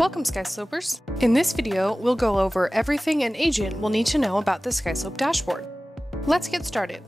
Welcome Skyslopers! In this video, we'll go over everything an agent will need to know about the Skyslope dashboard. Let's get started.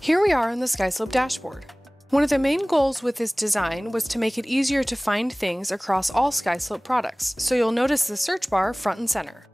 Here we are on the Skyslope dashboard. One of the main goals with this design was to make it easier to find things across all Skyslope products, so you'll notice the search bar front and center.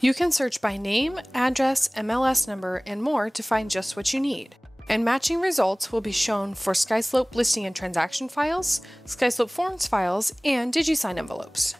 You can search by name, address, MLS number, and more to find just what you need. And matching results will be shown for Skyslope listing and transaction files, Skyslope forms files, and DigiSign envelopes.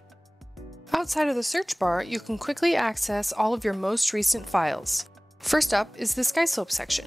Outside of the search bar, you can quickly access all of your most recent files. First up is the Skyslope section.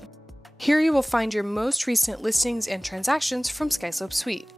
Here you will find your most recent listings and transactions from Skyslope Suite.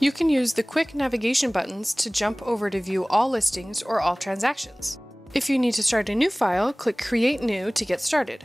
You can use the quick navigation buttons to jump over to view all listings or all transactions. If you need to start a new file, click Create New to get started.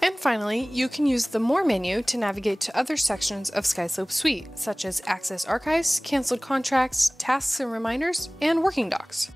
And finally, you can use the More menu to navigate to other sections of Skyslope Suite, such as Access Archives, Canceled Contracts, Tasks and Reminders, and Working Docs.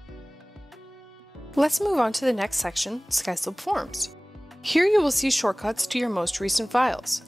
Let's move on to the next section, Skyslope Forms. Here you will see shortcuts to your most recent files.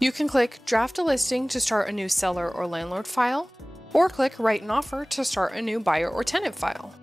You can click Draft a Listing to start a new seller or landlord file, or click Write an Offer to start a new buyer or tenant file.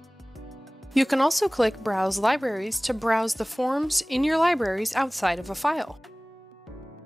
You can also click Browse Libraries to browse the forms in your libraries outside of a file.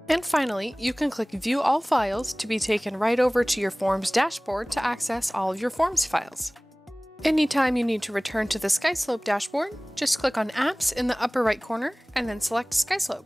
And finally, you can click View All Files to be taken right over to your Forms dashboard to access all of your Forms files. Anytime you need to return to the Skyslope dashboard, just click on Apps in the upper right corner and then select Skyslope.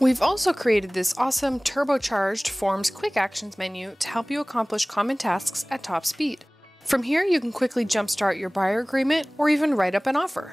We've also created this awesome turbocharged Forms Quick Actions menu to help you accomplish common tasks at top speed. From here, you can quickly jumpstart your buyer agreement or even write up an offer.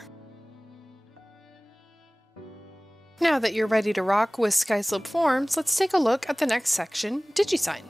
Now that you're ready to rock with Skyslope Forms, let's take a look at the next section, DigiSign.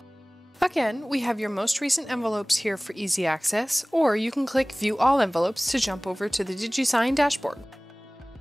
Again, we have your most recent envelopes here for easy access, or you can click View All Envelopes to jump over to the DigiSign dashboard.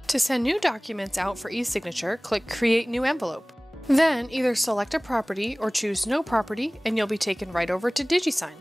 To send new documents out for e-signature, click Create New Envelope. Then either select a property or choose No Property and you'll be taken right over to DigiSign.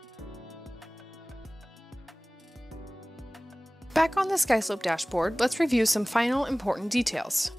Back on the Skyslope dashboard, let's review some final important details.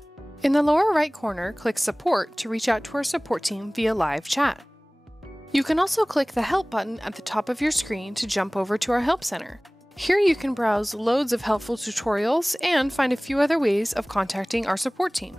In the lower right corner, click Support to reach out to our support team via live chat. You can also click the Help button at the top of your screen to jump over to our Help Center. Here you can browse loads of helpful tutorials and find a few other ways of contacting our support team.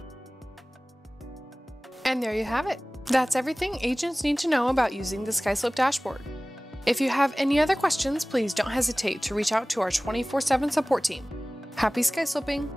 And there you have it. That's everything agents need to know about using the Skyslope dashboard. If you have any other questions, please don't hesitate to reach out to our 24-7 support team. Happy Skysloping!